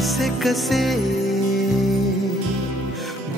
कसे कसे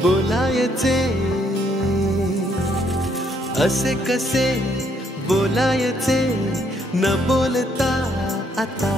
बोलायचे? असे कसे बोलायचे? न बोलता आता.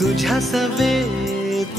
तुझ्या सवे,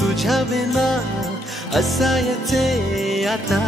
तुझ्या विना असायचे आता.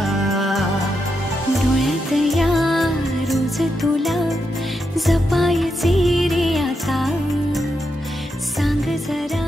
डोळ्यात या रोज तुला जपायचे रे आता. सांग जरा